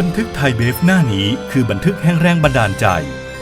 บันทึกไทยเบฟหน้านี้คือบันทึกแห่งแรงบันดาลใจ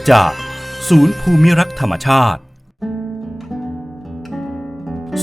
จากศูนย์ภูมิรักธรรมชาติ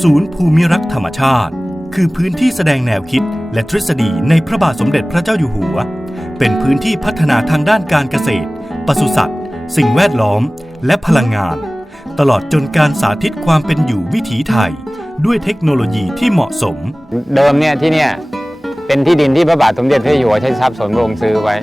ศูนย์ภูมิรักธรรมชาติ คือพื้นที่แสดงแนวคิดและทฤษฎีในพระบาทสมเด็จพระเจ้าอยู่หัว เป็นพื้นที่พัฒนาทางด้านการเกษตรปศุสัตว์ สิ่งแวดล้อม และพลังงาน ตลอดจนการสาธิตความเป็นอยู่วิถีไทย ด้วยเทคโนโลยีที่เหมาะสม เดิมเนี่ยที่เนี่ย เป็นที่ดินที่พระบาทสมเด็จพระอยู่หัวใช้ทรัพย์สนพระองค์ซื้อไว้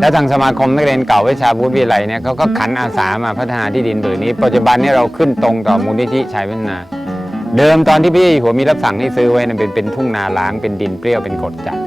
แล้วทางสมาคมนักเรียนเก่าวิชาพุทธวิไลเนี่ยเขาก็ขันอาสามาพัฒนาที่ดินผืนนี้ ปัจจุบันนี่เราขึ้นตรงต่อมูลนิธิชัยพัฒนา เดิมตอนที่พระเจ้าอยู่หัวมีรับสั่งให้ซื้อไว้เนเป็นเป็นทุ่งนาล้างเป็นดินเปรี้ยวเป็นกรดจัด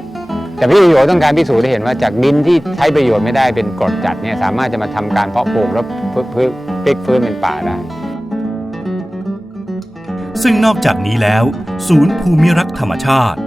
แต่พระเจ้าอยู่หัวต้องการพิสูจน์ให้เห็นว่าจากดินที่ใช้ประโยชน์ไม่ได้เป็นกรดจัดเนี่ยสามารถจะมาทำการเพาะปลูกแล้วพพพลิกฟื้นเป็นป่าได้ซึ่งนอกจากนี้แล้ว ศูนย์ภูมิรักธรรมชาติ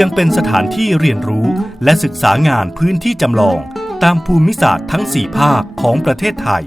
ยังเป็นสถานที่เรียนรู้และศึกษางานพื้นที่จำลอง ตามภูมิศาสตร์ทั้ง 4 ภาคของประเทศไทย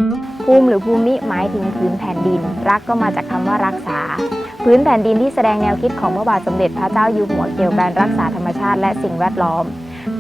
ภูมิหรือภูมิหมายถึงพื้นแผ่นดิน รักก็มาจากคำว่ารักษา พื้นแผ่นดินที่แสดงแนวคิดของพระบาทสมเด็จพระเจ้าอยู่หัวเกี่ยวกับการรักษาธรรมชาติและสิ่งแวดล้อม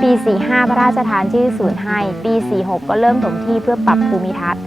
ปี 45 พระราชทานชื่อศูนย์ให้ ปี 46 ก็เริ่มถมที่เพื่อปรับภูมิทัศน์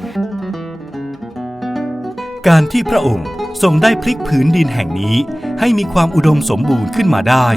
การที่พระองค์ทรงได้พลิกผืนดินแห่งนี้ ให้มีความอุดมสมบูรณ์ขึ้นมาได้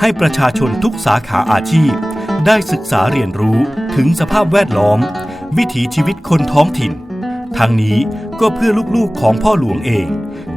ให้ประชาชนทุกสาขาอาชีพ ได้ศึกษาเรียนรู้ถึงสภาพแวดล้อม วิถีชีวิตคนท้องถิ่น ทั้งนี้ก็เพื่อลูกๆของพ่อหลวงเอง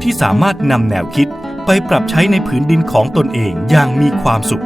ที่สามารถนำแนวคิดไปปรับใช้ในผืนดินของตนเองอย่างมีความสุข